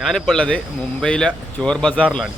ഞാനിപ്പോൾ ഉള്ളത് മുംബൈയിലെ ചോർ ബസാറിലാണ്.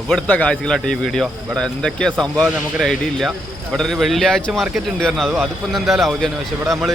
ഇവിടുത്തെ കാഴ്ചകളായിട്ട് ഈ വീഡിയോ. ഇവിടെ എന്തൊക്കെയാ സംഭവം നമുക്കൊരു ഐഡിയ ഇല്ല. ഇവിടെ ഒരു വെള്ളിയാഴ്ച മാർക്കറ്റ് ഉണ്ട് കാരണം അത് അതിപ്പോൾ ഇന്ന് എന്തായാലും അവധിയാണ്. പക്ഷേ ഇവിടെ നമ്മൾ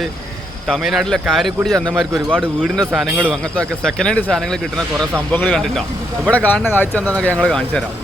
തമിഴ്നാട്ടിലെ കാര്യക്കുടി ചന്തമാർക്ക് ഒരുപാട് വീടിന്റെ സാധനങ്ങളും അങ്ങനത്തെ ഒക്കെ സെക്കൻഡ് ഹാൻഡ് സാധനങ്ങൾ കിട്ടുന്ന കുറേ സംഭവങ്ങൾ കണ്ടിട്ടാണ് ഇവിടെ കാണുന്ന കാഴ്ച എന്താണെന്നൊക്കെ ഞങ്ങൾ കാണിച്ചു തരാം.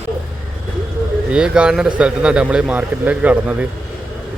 ഈ കാണുന്ന സ്ഥലത്ത് നിന്നാണ് നമ്മൾ ഈ മാർക്കറ്റിലേക്ക് കടന്നത്.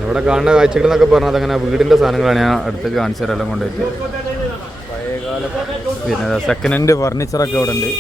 ഇവിടെ കാണുന്ന കാഴ്ചകൾ എന്നൊക്കെ പറഞ്ഞത് അങ്ങനെ വീടിന്റെ സാധനങ്ങളാണ്. ഞാൻ അടുത്തേക്ക് കാണിച്ചു തരാം കൊണ്ടുപോയിട്ട്. പഴയകാല. പിന്നെ സെക്കൻഡ് ഹാൻഡ് ഫർണിച്ചറൊക്കെ ഇവിടെ ഉണ്ട്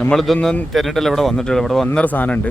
നമ്മളിതൊന്നും തിരഞ്ഞിട്ടില്ല ഇവിടെ വന്നിട്ടില്ല. ഇവിടെ വന്നൊരു സാധനമുണ്ട്.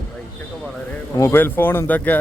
മൊബൈൽ ഫോൺ എന്തൊക്കെ?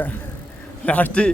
ലാസ്റ്റ്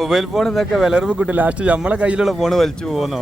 മൊബൈൽ ഫോൺ ഇതൊക്കെ വിലറിവ് കിട്ടും. ലാസ്റ്റ് നമ്മളെ കയ്യിലുള്ള ഫോൺ വലിച്ചു പോകുന്നോ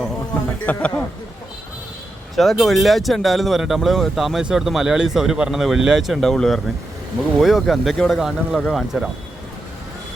പക്ഷെ അതൊക്കെ വെള്ളിയാഴ്ച ഉണ്ടായാലും എന്ന് പറഞ്ഞിട്ട് നമ്മൾ താമസിച്ചവിടുത്തെ മലയാളീസ് അവർ പറഞ്ഞത് വെള്ളിയാഴ്ച ഉണ്ടാവുള്ളൂ പറഞ്ഞ്. നമുക്ക് പോയി നോക്കാം എന്തൊക്കെ ഇവിടെ കാണുന്നുള്ളതൊക്കെ കാണിച്ചു തരാം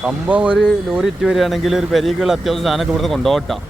സംഭവം ഒരു ലോറി ഇറ്റ് വരികയാണെങ്കിൽ ഒരു പെരീക്കുള്ള അത്യാവശ്യം സാധനമൊക്കെ ഇവിടുന്ന് കൊണ്ടുപോട്ടാം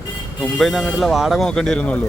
മുംബൈയിൽ നിന്ന് അങ്ങോട്ടുള്ള വാടക നോക്കേണ്ടി വരുന്നുള്ളൂ.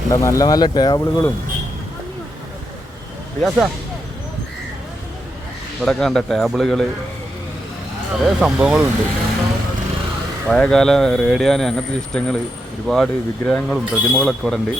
ഇവിടെ നല്ല നല്ല ടേബിളുകളും. ഇവിടെ കണ്ട ടേബിളുകൾ കുറേ സംഭവങ്ങളുണ്ട്. പഴയകാല റേഡിയാന് അങ്ങനത്തെ ഇഷ്ടങ്ങൾ ഒരുപാട് വിഗ്രഹങ്ങളും പ്രതിമകളൊക്കെ ഇവിടെ ഉണ്ട്.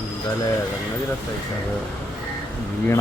എന്തായാലും വീണ.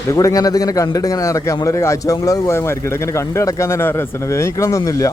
ഇത് കൂടെ ഇങ്ങനെ ഇതിങ്ങനെ കണ്ടിട്ട് ഇങ്ങനെ നടക്കുക. നമ്മളൊരു കാഴ്ചബംഗ്ലാവ് പോയ മാതിരിക്കും. ഇങ്ങനെ കണ്ടു കിടക്കാൻ തന്നെ വേറെ രസമാണ്. വേവിക്കണമെന്നൊന്നുമില്ല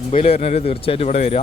മുംബൈയിൽ വരുന്നവർ തീർച്ചയായിട്ടും ഇവിടെ വരിക.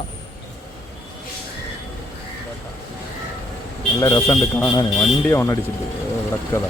നല്ല രസമുണ്ട് കാണാൻ വണ്ടി ഓണടിച്ചിട്ട് ഇവിടെ കഥ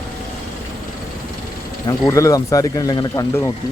ഞാൻ കൂടുതൽ സംസാരിക്കണില്ല. ഇങ്ങനെ കണ്ടു നോക്കി.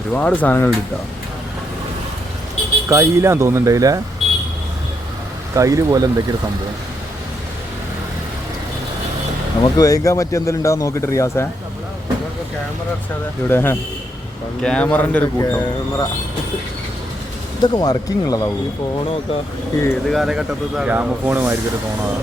ഒരുപാട് സാധനങ്ങളുണ്ട് കേട്ടോ കയ്യിലാന്ന് തോന്നുന്നുണ്ട് കയ്യിൽ പോലെ എന്തൊക്കെയൊരു സംഭവം? നമുക്ക് വേഗം പറ്റിയ എന്തെങ്കിലും ഉണ്ടാവും നോക്കിട്ട് റിയാസേ. ഇവിടെ ക്യാമറന്റെ ഒരു കൂട്ടം. ഇതൊക്കെ വർക്കിംഗ് ഉള്ളതാവും? ഫോണൊക്കെ ഏത് കാലഘട്ടത്തിൽ ഗ്രാമഫോണുമായിരിക്കും ഒരു ഫോണാണ്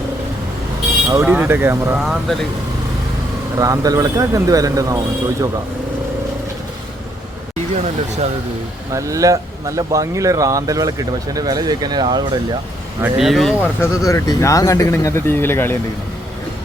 അവിടെ ഇട്ടിട്ട് ക്യാമറ. റാന്തൽ റാന്തൽ വിളക്കൊക്കെ എന്ത് വില ഉണ്ടെന്നാവും ചോദിച്ചു നോക്കാം. നല്ല നല്ല ഭംഗിയുള്ള റാന്തൽ വിളക്ക് ഉണ്ട് പക്ഷെ എന്റെ വില ചോദിക്കാൻ ആളിവിടെ ഇല്ല. ടി വി വർഷത്തെ ഒരു ടി ഞാൻ കണ്ടിരിക്കണം ഇങ്ങനത്തെ ടി വിയിലെ കളി കണ്ടിരിക്കണം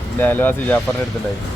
എന്റെ അയൽവാസി ജാഫറിന്റെ അടുത്തുണ്ടായിരുന്നു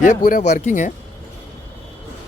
ये पूरा वर्किंग है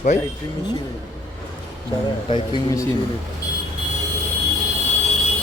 भाई ടൈപ്പിംഗ് മെഷീൻ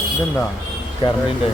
ഇതെന്താ കറണ്ടിന്റെ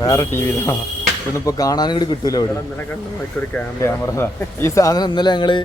വേറെ ടി വിയിലാ പിന്നെ ഇപ്പൊ കാണാനും കൂടി കിട്ടൂല ഇവിടെ ക്യാമറ ഈ സാധനം ഇന്നലെ ഞങ്ങള്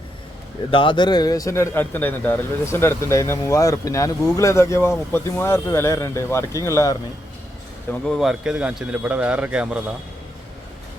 ദാദർ റെയിൽവേ സ്റ്റേഷന്റെ അടുത്തുണ്ടായിരുന്നു റെയിൽവേ സ്റ്റേഷന്റെ അടുത്തുണ്ടായിരുന്നു. മൂവായിരം ഉറുപ്പ് ഞാൻ ഗൂഗിൾ ചെയ്തൊക്കെയപ്പോ മുപ്പത്തി മൂവായിരം ഉറുപ്പ് വില വരുന്നുണ്ട്. വർക്കിംഗ് ഉള്ള കാരണം. നമുക്ക് വർക്ക് ചെയ്ത് കാണിച്ചിരുന്നില്ല ഇവിടെ വേറൊരു ക്യാമറ ഇതാ.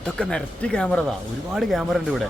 ഇതൊക്കെ നിരത്തി ക്യാമറ ഇതാ. ഒരുപാട് ക്യാമറ ഉണ്ട് ഇവിടെ.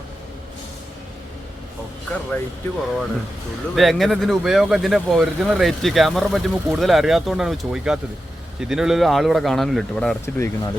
ഇത് എങ്ങനെ ഇതിന്റെ ഉപയോഗം? ഇതിന്റെ ഒറിജിനൽ റേറ്റ് ക്യാമറ പറ്റുമ്പോൾ കൂടുതൽ അറിയാത്തതുകൊണ്ടാണ് ചോദിക്കാത്തത്. ഇതിനുള്ള ഒരു ആൾ ഇവിടെ കാണാനില്ല ഇവിടെ അടച്ചിട്ട് വയ്ക്കുന്ന ആൾ.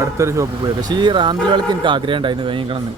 അടുത്തൊരു ഷോപ്പ് പോയി. പക്ഷേ ഈ റാന്തൽ വിളക്ക് എനിക്ക് ആഗ്രഹം ഉണ്ടായിരുന്നു വേങ്ങിക്കണമെന്ന്.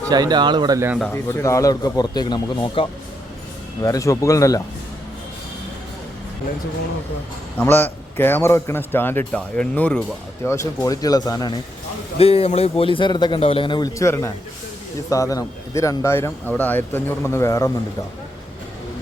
പക്ഷെ അതിന്റെ ആൾ ഇവിടെ അല്ലാണ്ട ഇവിടുത്തെ ആൾ എവിടെ പുറത്തേക്ക് നമുക്ക് നോക്കാം. വേറെ ഷോപ്പുകളുണ്ടല്ലോ നമ്മളെ ക്യാമറ വെക്കണ സ്റ്റാൻഡ് ഇട്ടാ. എണ്ണൂറ് രൂപ. അത്യാവശ്യം ക്വാളിറ്റി ഉള്ള സാധനമാണ്. ഇത് നമ്മൾ പോലീസുകാരുടെ അടുത്തൊക്കെ ഉണ്ടാവില്ല? അങ്ങനെ വിളിച്ചു വരണേ. ഈ സാധനം. ഇത് രണ്ടായിരം അവിടെ ആയിരത്തി അഞ്ഞൂറിനൊന്ന് വേറെ ഒന്നുണ്ട് കേട്ടോ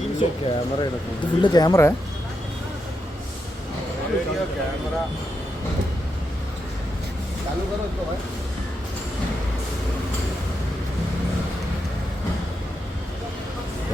ഇത് ഫുള്ള് ക്യാമറ ക്യാമറ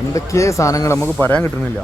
എന്തൊക്കെ സാധനങ്ങൾ നമുക്ക് പറയാൻ കിട്ടുന്നില്ല.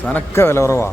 സാധനമൊക്കെ വില കുറവാ.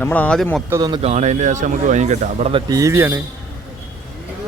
നമ്മൾ ആദ്യം മൊത്തം ഇതൊന്ന് കാണുക അതിന്റെ ശേഷം നമുക്ക് വാങ്ങിക്കട്ടെ അവിടെ ടി വി ആണ്.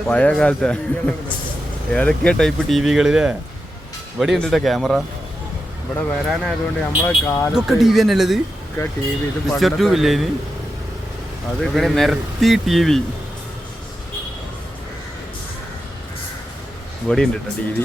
പഴയ കാലത്തെ. ഏതൊക്കെയാ ടൈപ്പ് ടി വികളിലെ ഇവിടെ ഉണ്ട് ക്യാമറ ഇവിടെ വരാനായതുകൊണ്ട് നമ്മളെ ടി വി തന്നെ ഉള്ളത് കാലത്തൊക്കെ ടി വി ഇത് മിസ്റ്റർ അത് നിരത്തി ടി വി ഇവിടെ ഉണ്ട് കേട്ടോ ടി വി.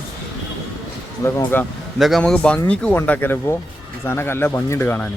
ഇതൊക്കെ നോക്കാം. ഇതൊക്കെ നമുക്ക് ഭംഗിക്ക് കൊണ്ടാക്കല്ലോ ഇപ്പോൾ ഈ സാധനമൊക്കെ നല്ല ഭംഗിയുണ്ട് കാണാൻ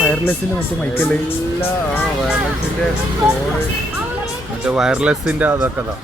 വയർലെസ്സിന്റെ മറ്റേ മൈക്കല്ലേ ആ വയർലെസിന്റെ ഫോണ് മറ്റേ വയർലെസ്സിന്റെ അതൊക്കെ ഇത്.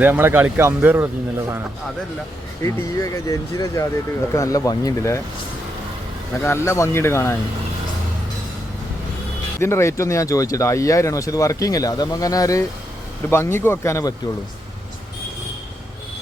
നമ്മളെ കളിക്ക് അമ്പയർ കൊടുത്തിരുന്നല്ലോ സാധനം? അതല്ല. ഈ ടി വി ഒക്കെ ജെൻസിനെ ഇതൊക്കെ നല്ല ഭംഗിയുണ്ടല്ലേ ഇതൊക്കെ നല്ല ഭംഗിയുണ്ട് കാണാൻ. ഇതിന്റെ റേറ്റ് ഒന്ന് ഞാൻ ചോദിച്ചിട്ട് അയ്യായിരമാണ് പക്ഷെ ഇത് വർക്കിംഗ് അല്ല? അത് നമുക്ക് അങ്ങനെ ഒരു ഒരു ഭംഗിക്ക് വെക്കാനേ പറ്റുള്ളൂ.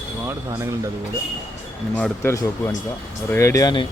ഒരുപാട് സാധനങ്ങളുണ്ട് അതുപോലെ. നമ്മൾ അടുത്തൊരു ഷോപ്പ് കാണിക്കാം. റേഡിയാന്.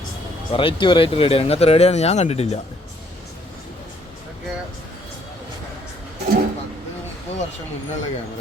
വെറൈറ്റി വെറൈറ്റി റേഡിയാൻ. അങ്ങനത്തെ റേഡിയാൻ ഞാൻ കണ്ടിട്ടില്ല. വർഷം മുന്നുള്ള ക്യാമറ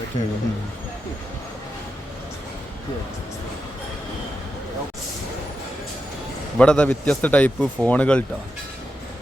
ഇവിടെ വ്യത്യസ്ത ടൈപ്പ് ഫോണുകൾ ഇട്ടാ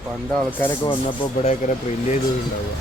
പണ്ട് ആൾക്കാരൊക്കെ വന്നപ്പോൾ ഇവിടെ പ്രിന്റ് ചെയ്തിട്ടുണ്ടാവുക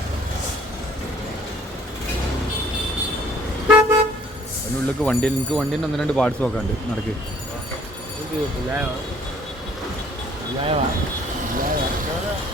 അതിനുള്ളിലേക്ക് വണ്ടിയിൽ എനിക്ക് വണ്ടീന്റെ ഒന്ന് രണ്ട് പാർട്സ് നോക്കാണ്ട് നടക്ക്.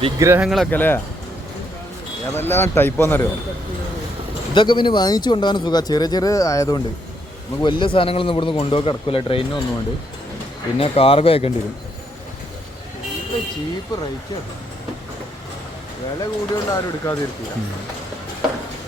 വിഗ്രഹങ്ങളൊക്കെ അല്ലേ? ഏതെല്ലാം ടൈപ്പാന്നറിയോ ഇതൊക്കെ പിന്നെ വാങ്ങിച്ചു കൊണ്ടുപോകാൻ സുഖം. ചെറിയ ചെറിയ ആയതുകൊണ്ട്. നമുക്ക് വലിയ സാധനങ്ങളൊന്നും ഇവിടുന്ന് കൊണ്ടുപോയി കിടക്കില്ല ട്രെയിനിന് ഒന്നുകൊണ്ട് പിന്നെ കാർഗോ അയക്കേണ്ടി വരും. ചീപ്പ് റേറ്റ് വില കൂടിയോണ്ട് ആരും എടുക്കാതിരിക്കില്ല.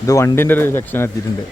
ഇത് വണ്ടിന്റെ ഒരു സെക്ഷൻ എത്തിയിട്ടുണ്ട്.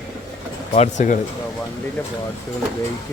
പാർട്സുകൾ വണ്ടിന്റെ പാർട്സുകൾ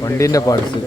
വണ്ടീന്റെ പാർട്സ്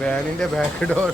വാനിന്റെ ബാക്ക് ഡോർ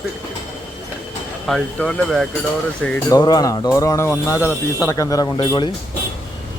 അൾട്ടോന്റെ ബാക്ക് ഡോർ സൈഡ് ഡോറാണോ ഡോറാണ് ഒന്നാകെ പീസ് അടക്കം തരാം കൊണ്ടുപോയിക്കോളി.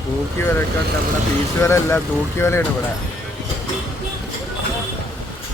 തൂക്കി വരക്കാട്ട് നമ്മുടെ പീസ് വരെ അല്ല തൂക്കി വരയാണ് ഇവിടെ.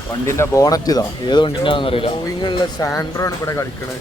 വണ്ടിന്റെ ബോണറ്റ് ഇതാ. ഏത് വണ്ടിന്റെ അറിയില്ല. സാൻഡ്രോ ആണ് ഇവിടെ കളിക്കണത്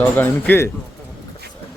ലോക്കാണ് എനിക്ക്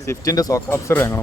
സ്വിഫ്റ്റിന്റെ സോക്ക് അപ്സർ ഞങ്ങൾ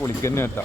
പൊളിക്കന്നെ കേട്ടാ.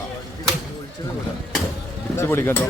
പൊളിക്കട്ടോ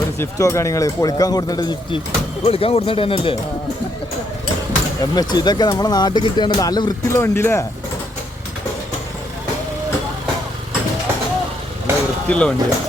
ഒരു സ്വിഫ്റ്റ് നോക്കാണെങ്കിൽ പൊളിക്കാൻ കൊടുത്തിട്ട് സ്വിഫ്റ്റ്. പൊളിക്കാൻ കൊടുത്തിട്ട് തന്നെയല്ലേ? എം ഇതൊക്കെ നമ്മുടെ നാട്ടിൽ കിട്ടിയാണ് നല്ല വൃത്തിയുള്ള വണ്ടിയില്ലേ? നല്ല വൃത്തിയുള്ള വണ്ടിയാണ്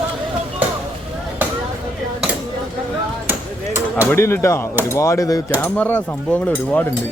അവിടെ കേട്ടോ ഒരുപാട് ഇത് ക്യാമറ സംഭവങ്ങൾ ഒരുപാടുണ്ട്.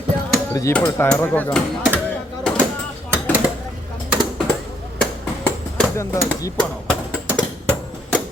ഒരു ജീപ്പ് ടയറൊക്കെ വെക്കാം. ഇതെന്താ ജീപ്പാണോ?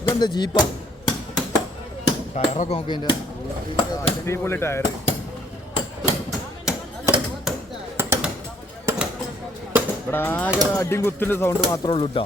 ഇതെന്താ ജീപ്പാ? ടയറൊക്കെ നോക്കി അടിപൊളി ടയർ ഇവിടെ ആകെ അടിയും കുത്തിന്റെ സൗണ്ട് മാത്രമേ ഉള്ളൂ കേട്ടോ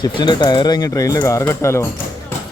ഷിഫ്റ്റിന്റെ ടയർ കഴിഞ്ഞ് ട്രെയിനിൽ കാർ കെട്ടാലോ?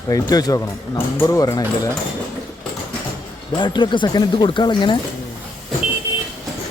റേറ്റ് വെച്ച് നോക്കണം. നമ്പർ പറയണം അതിന്റെ ബാറ്ററി ഒക്കെ സെക്കൻഡ് ഇത് കൊടുക്കാമല്ലോ ഇങ്ങനെ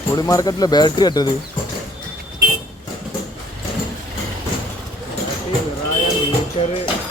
പൊളി മാർക്കറ്റിലെ ബാറ്ററി കെട്ടത്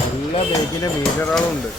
എല്ലാ ബൈക്കിന്റെ മീറ്ററുകളും ഉണ്ട്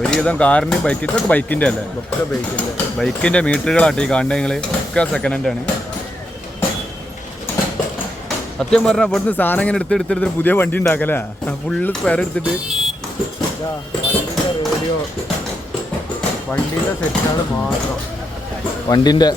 ഒരുവിധം കാറിന് ബൈക്ക് ഇതൊക്കെ ബൈക്കിന്റെ അല്ലേ? ഒക്കെ ബൈക്കിന്റെ ബൈക്കിന്റെ ഈ കാണുന്നത് നിങ്ങൾ ഒക്കെ സെക്കൻഡ് ഹാൻഡ് ആണ്. സത്യം പറഞ്ഞാൽ ഇവിടുന്ന് സാധനം ഇങ്ങനെ എടുത്ത് എടുത്തെടുത്ത് പുതിയ വണ്ടി ഉണ്ടാക്കല. ഫുള്ള് സ്പെയർ എടുത്തിട്ട്. വണ്ടിന്റെ റേഡിയോ വണ്ടിന്റെ സെറ്റാണ് മാത്രം. വണ്ടിന്റെ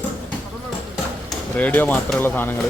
റേഡിയോ മാത്രമുള്ള സാധനങ്ങൾ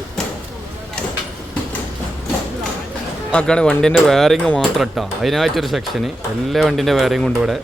ആക്കാണ് വണ്ടിന്റെ വയറിങ് മാത്രം ഇട്ടാ. അതിനായിട്ടൊരു സെക്ഷന് എല്ലാ വണ്ടിന്റെ വയറിങ് ഉണ്ട് ഇവിടെ.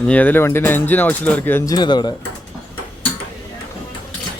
ഇനി ഏതെങ്കിലും വണ്ടിന്റെ എഞ്ചിൻ ആവശ്യമുള്ളവർക്ക് എഞ്ചിൻ ഇതവിടെ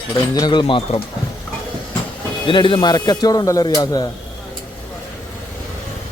ഇവിടെ. എഞ്ചിനുകൾ മാത്രം. ഇതിനിടയിൽ മരക്കച്ചവടം ഉണ്ടല്ലോ റിയാസ്.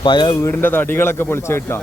പഴയ വീടിന്റെ തടികളൊക്കെ പൊളിച്ചിട്ടാ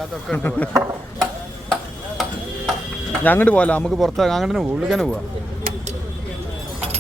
ഞങ്ങോട്ട് പോകാം നമുക്ക് പുറത്ത് അങ്ങനെ ഉള്ളിൽ തന്നെ പോവാം.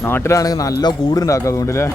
നാട്ടിലാണെങ്കിൽ നല്ല കൂടുണ്ടാക്കുക അതുകൊണ്ടല്ലേ.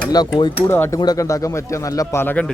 നല്ല കോഴിക്കൂട് ആട്ടുംകൂടൊക്കെ ഉണ്ടാക്കാൻ പറ്റിയ നല്ല പലക ഉണ്ട്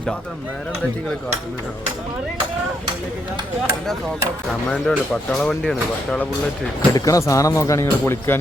കമാൻഡോ പട്ടാള വണ്ടിയാണ് പട്ടാള ബുള്ളറ്റ് എടുക്കണ സാധനം നോക്കുകയാണെങ്കിൽ പൊളിക്കാൻ.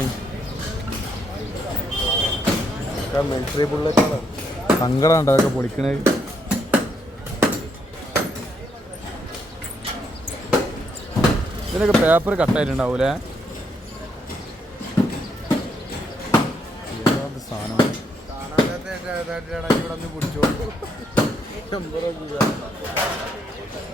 മിലിറ്ററി ബുള്ളറ്റാണ് സങ്കടമുണ്ട് അതൊക്കെ പൊളിക്കണേ. ഇതിനൊക്കെ പേപ്പർ കട്ടായിട്ടുണ്ടാവൂലേ ഇവിടെ ഒന്ന് പിടിച്ചോ നമ്പർ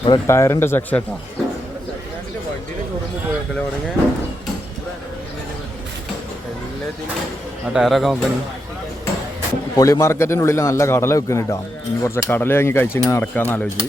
ഇവിടെ ടയറിന്റെ സെക്ഷൻ കേട്ടോ വണ്ടിയുടെ പോയോക്കല്ലേ ആ ടയറൊക്കെ നോക്കണി പൊളി മാർക്കറ്റിന്റെ ഉള്ളിൽ നല്ല കടല വെക്കുന്നു കേട്ടോ. ഇനി കുറച്ച് കടല വാങ്ങി കഴിച്ചിങ്ങനെ നടക്കാമെന്ന് ആലോചിച്ച്.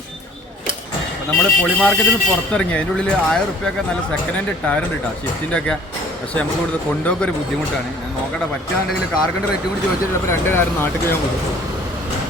നമ്മൾ പൊളി മാർക്കറ്റിൽ നിന്ന് പുറത്തിറങ്ങി. അതിന്റെ ഉള്ളിൽ ആയിരം റുപ്യൊക്കെ നല്ല സെക്കൻഡ് ഹാൻഡ് ടയർ ഉണ്ട് കേട്ടോ. ഷിഫ്റ്റിന്റെ ഒക്കെ പക്ഷേ നമുക്ക് ഇവിടുത്തെ കൊണ്ടുപോക്ക് ഒരു ബുദ്ധിമുട്ടാണ്. ഞാൻ നോക്കട്ടെ പറ്റുകയാണെങ്കിൽ കാർഗണ്ട് റേറ്റ് കൂടി ചോദിച്ചിട്ട് അപ്പോൾ രണ്ട് കാര്യം നാട്ടിൽ ഞാൻ കൊടുക്കും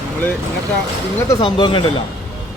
നമ്മൾ ഇങ്ങനത്തെ ഇങ്ങനത്തെ സംഭവം കണ്ടല്ല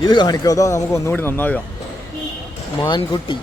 ഇത് കാണിക്കുക അതോ നമുക്ക് ഒന്നുകൂടി നന്നാവുക? മാൻകുട്ടി.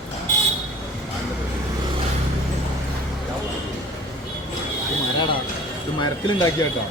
ഇത് മരത്തിലുണ്ടാക്കിയ കേട്ടോ.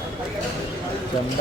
ചെണ്ട?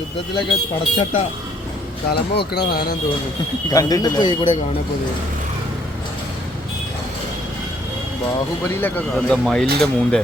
യുദ്ധത്തിലൊക്കെ പടച്ചട്ട. തലമ വെക്കണ സാധനം തോന്നുന്നു. കണ്ടിട്ട് പോയി കൂടെ കാണപ്പോ ബാഹുബലിയിലൊക്കെ മയിലിന്റെ മൂന്തേ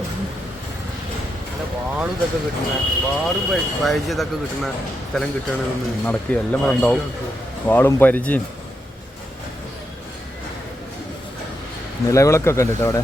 വാളും ഇതൊക്കെ കിട്ടണ കിട്ടണ സ്ഥലം കിട്ടണമെന്ന് നടക്കുക എല്ലാം ഉണ്ടാവും. വാളും പരിചയം. നിലവിളക്കൊക്കെ ഉണ്ട് അവിടെ.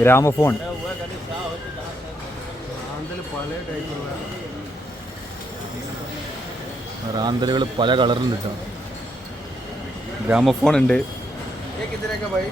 ഗ്രാമഫോൺ. പല ടൈപ്പുള്ള റാന്തലുകൾ പല കളറിലുണ്ട് കേട്ടോ ഗ്രാമഫോൺ ഉണ്ട് ये कितने का भाई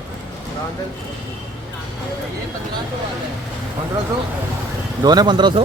रांदल पंद्रह सौ दोनों पंद्रह सौ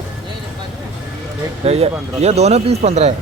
ये दोनों पीस पंद्रह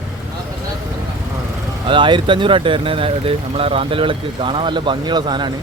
അത് ആയിരത്തി അഞ്ഞൂറായിട്ട് വരുന്നത് അത് നമ്മളെ റാന്തൽ വിളക്ക് കാണാൻ നല്ല ഭംഗിയുള്ള സാധനമാണ്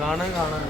കാണാൻ കാണാൻ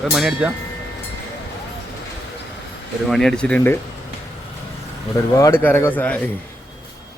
ഒരു മണി അടിച്ചാ ഒരു മണി അടിച്ചിട്ടുണ്ട്. ഇവിടെ ഒരുപാട് കരകോസ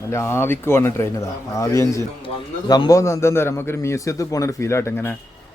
നല്ല ആവിക്ക് പോണ ട്രെയിൻ ഇതാ. ആവി എഞ്ചിൻ സംഭവം എന്താ പറയുക നമുക്കൊരു മ്യൂസിയത്തിൽ പോണ ഒരു ഫീൽ ആട്ടെ ഇങ്ങനെ.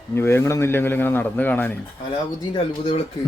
ഇനി വേങ്ങണമെന്ന് ഇല്ലെങ്കിൽ ഇങ്ങനെ നടന്ന് കാണാനേ. അലാവുദ്ദീന്റെ അത്ഭുതവിളക്ക്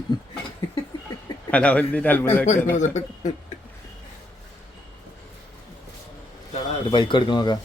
അലാവുദ്ദീൻ അത്ഭുതമൊക്കെ ഒരു ബൈക്ക് എടുക്കണം നോക്കാം.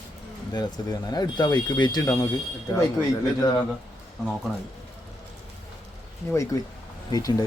എന്താ രസത് കാണാൻ? എടുത്താ ബൈക്ക് വെയിറ്റ് ഉണ്ടാ നോക്ക് ബൈക്ക് വെയിറ്റ് നോക്കണത് ഇനി ബൈക്ക് വെയിറ്റ് ഉണ്ട്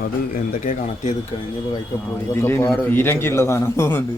അത് എന്തൊക്കെയാ കണക്ട് ചെയ്ത് സാധനം തോന്നുന്നുണ്ട്.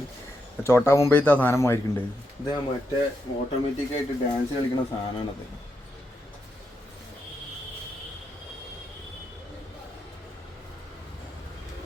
ചോട്ടാ മുംബൈത്തെ ആ സാധനം ആയിരിക്കുന്നുണ്ട് ഇത് മറ്റേ ഓട്ടോമാറ്റിക് ആയിട്ട് ഡാൻസ് കളിക്കുന്ന സാധനമാണത്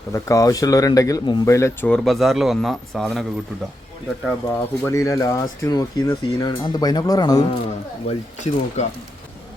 അതൊക്കെ ആവശ്യമുള്ളവരുണ്ടെങ്കിൽ മുംബൈയിലെ ചോർ ബസാറിൽ വന്ന സാധനമൊക്കെ കിട്ടൂട്ടാ. ഇതൊട്ടാ ബാഹുബലിയിലെ ലാസ്റ്റ് നോക്കിയിരുന്ന സീനാണ് അത് ബൈനോക്കുലർ ആണത്. വലിച്ചു നോക്കാം.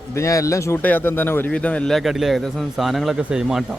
ഇത് ഞാൻ എല്ലാം ഷൂട്ട് ചെയ്യാത്ത എന്താണ്? ഒരുവിധം എല്ലാ കടിയിലും ഏകദേശം സാധനങ്ങളൊക്കെ സെയിം ആട്ടാ.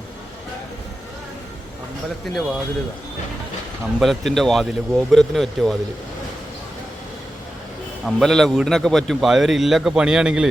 അമ്പലത്തിന്റെ വാതിൽ അമ്പലത്തിന്റെ വാതിൽ ഗോപുരത്തിന് പറ്റിയ വാതിൽ. അമ്പലല്ല വീടിനൊക്കെ പറ്റും. പായൊരു ഇല്ലൊക്കെ പണിയാണെങ്കിൽ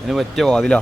അതിന് പറ്റിയ വാതിലാ.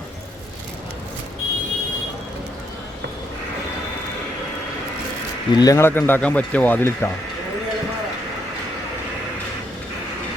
ഇല്ലങ്ങളൊക്കെ ഉണ്ടാക്കാൻ പറ്റിയ വാതിലിട്ടാ.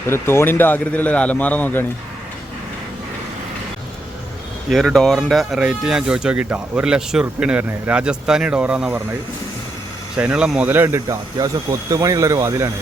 ഒരു തോണിന്റെ ആകൃതിയിലുള്ള ഒരു അലമാര നോക്കാണ്. ഈ ഒരു ഡോറിന്റെ റേറ്റ് ഞാൻ ചോദിച്ചു നോക്കിയിട്ടാ. ഒരു ലക്ഷം ഉറുപ്പിയാണ് വരുന്നത്. രാജസ്ഥാനി ഡോറാന്നാ പറഞ്ഞത്. പക്ഷെ അതിനുള്ള മുതല കണ്ടിട്ട് അത്യാവശ്യം കൊത്തുപണിയുള്ളൊരു വാതിലാണ്.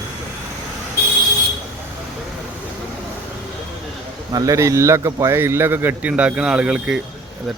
നല്ലൊരു ഇല്ലൊക്കെ പഴയ ഇല്ലൊക്കെ കെട്ടി ഉണ്ടാക്കുന്ന ആളുകൾക്ക്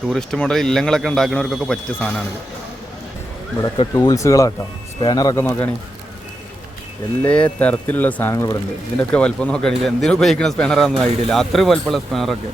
ടൂറിസ്റ്റ് മോഡൽ ഇല്ലങ്ങളൊക്കെ ഉണ്ടാക്കുന്നവർക്കൊക്കെ പറ്റിയ സാധനമാണിത്. ഇവിടെയൊക്കെ ടൂൾസുകളാട്ടോ സ്പാനറൊക്കെ നോക്കണേ. എല്ലാ തരത്തിലുള്ള സാധനങ്ങൾ ഇവിടെ ഉണ്ട്. ഇതിന്റെയൊക്കെ വലുപ്പം നോക്കുകയാണെങ്കിൽ എന്തിനു ഉപയോഗിക്കുന്ന സ്പാനറാണെന്ന് ഐഡിയ ഇല്ല. അത്രയും വലുപ്പമുള്ള സ്പാനറൊക്കെ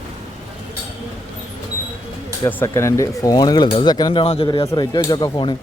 സെക്കൻഡ് ഹാൻഡ് ഫോണുകൾ ഇത് സെക്കൻഡ് ഹാൻഡ് ആണോ ചോദിക്കുക റേറ്റ് വെച്ചോക്കാം ഫോണ്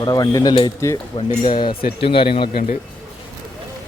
ഇവിടെ വണ്ടിന്റെ ലൈറ്റ് വണ്ടിന്റെ സെറ്റും കാര്യങ്ങളൊക്കെ ഉണ്ട്.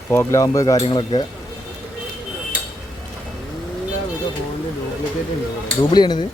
ഫോഗ് ലാമ്പ് കാര്യങ്ങളൊക്കെ. ഡൂബ്ലിയാണിത്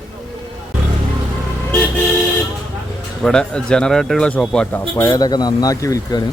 ഇവിടെ. ജനറേറ്ററുകളുടെ ഷോപ്പാട്ടാ. പഴയതൊക്കെ നന്നാക്കി വിൽക്കുകയാണ്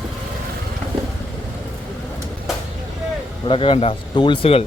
ഇവിടെയൊക്കെ കണ്ട ടൂൾസുകൾ.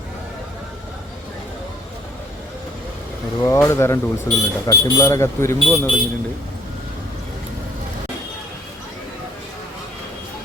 ഒരുപാട് തരം ടൂൾസുകൾ ഉണ്ട് കേട്ടോ. കട്ടിമ്പിളറൊക്കെ തുരുമ്പ് വന്ന് തുടങ്ങിയിട്ടുണ്ട്.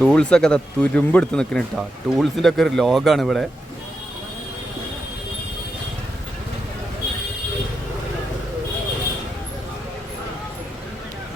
ടൂൾസൊക്കെ അതാ തുരുമ്പ് എടുത്ത് നിൽക്കുന്ന കേട്ടോ ടൂൾസിന്റെ ഒക്കെ ഒരു ലോഗാണ് ഇവിടെ.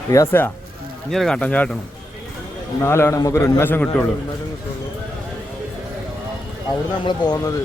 റിയാസയാ ഇങ്ങനെ കാട്ടാൻ ചാട്ടണം. എന്നാലാണ് നമുക്കൊരു ഉന്മേഷം കിട്ടുള്ളൂ. അവിടെ നമ്മൾ പോകുന്നത്.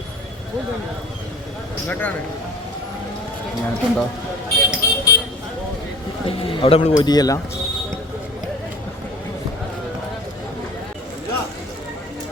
അവിടെ നമ്മൾ പോയിട്ട്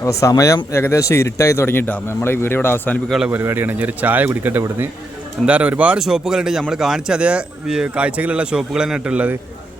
അപ്പോൾ സമയം ഏകദേശം ഇരുട്ടായി തുടങ്ങിയിട്ടാണ് നമ്മൾ ഈ വീഡിയോ ഇവിടെ അവസാനിപ്പിക്കാനുള്ള പരിപാടിയാണ്. ഇനി ഒരു ചായ കുടിക്കട്ടെ ഇവിടുന്ന്. എന്താ പറയുക ഒരുപാട് ഷോപ്പുകളുണ്ട്. നമ്മൾ കാണിച്ച അതേ കാഴ്ചകളുള്ള ഷോപ്പുകൾ തന്നെ ഉള്ളത്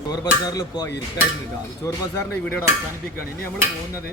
ചോർ ബസാറിൽ ഇപ്പോൾ ഇരുട്ടായിട്ടുണ്ട് ചോർ ബസാറിന്റെ വീഡിയോ അവസാനിപ്പിക്കുകയാണ്. ഇനി നമ്മൾ പോകുന്നത്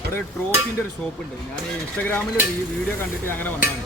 അവിടെ ട്രോഫിന്റെ ഒരു ഷോപ്പ് ഉണ്ട് ഞാൻ ഇൻസ്റ്റാഗ്രാമിൽ വീഡിയോ കണ്ടിട്ട് അങ്ങനെ വന്നതാണ്.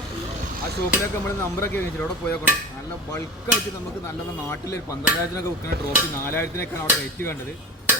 ആ ഷോപ്പിലൊക്കെ നമ്മൾ നമ്പറൊക്കെ കഴിഞ്ഞിട്ട് അവിടെ പോയേക്കണം നല്ല ബൾക്കായിട്ട് നമുക്ക് നല്ല നാട്ടിലെ പന്ത്രണ്ടായിരത്തിനൊക്കെ വിൽക്കുന്ന ട്രോഫി നാലായിരത്തിനൊക്കെയാണ് അവിടെ റേറ്റ് കണ്ടത്.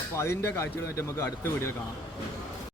അപ്പോൾ അതിന്റെ കാഴ്ചകളുമായിട്ട് നമുക്ക് അടുത്ത വീഡിയോയിൽ കാണാം.